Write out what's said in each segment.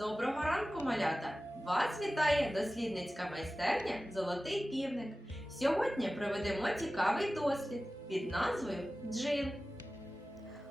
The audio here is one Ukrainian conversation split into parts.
Доброго ранку, малята! Вас вітає дослідницька майстерня Золотий півник. Сьогодні проведемо цікавий дослід під назвою Джин.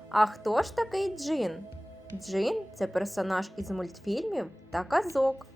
А хто ж такий Джин? Джин це персонаж із мультфільмів та казок.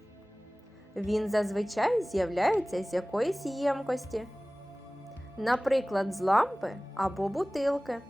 Він зазвичай з'являється з якоїсь ємкості, наприклад, з лампи або бутилки.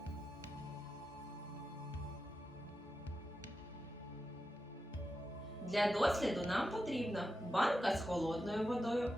Для досліду нам потрібна банка з холодною водою,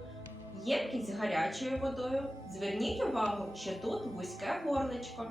ємкість з гарячою водою. Зверніть увагу, що тут вузьке горлечко,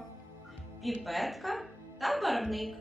піпетка та барвник.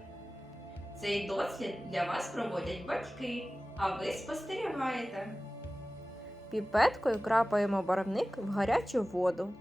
Цей дослід для вас проводять батьки, а ви спостерігаєте. Піпеткою крапаємо барвник в гарячу воду.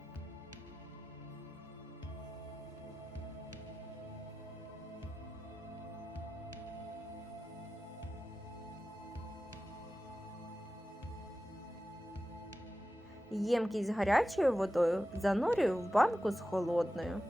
Ємкість з гарячою водою занурюю в банку з холодною.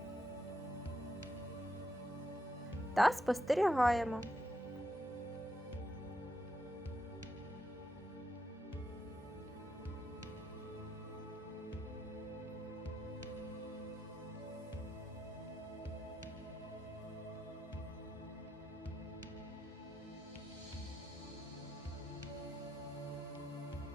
Та спостерігаємо.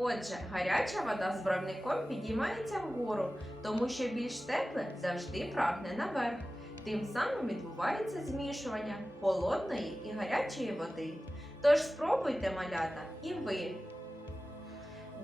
Отже, гаряча вода з бравником підіймається вгору, тому що більш тепле завжди прагне наверх. Тим самим відбувається змішування холодної і гарячої води. Тож спробуйте малята і ви.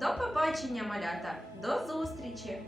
До побачення, малята! До зустрічі!